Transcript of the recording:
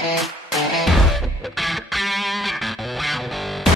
and